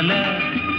தேமல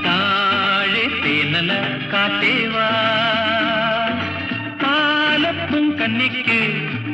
தாழே தேனல காட்டேவா பாலப்பும் கண்ணிக்கு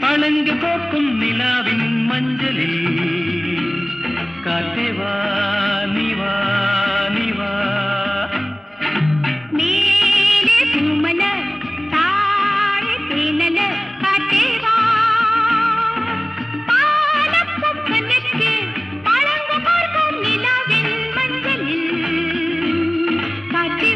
பழங்கு போக்கும் நிலாவின் மஞ்சளில் காட்டேவா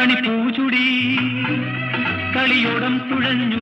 കണിപ്പൂചുടി കളിയോടം തുഴഞ്ഞു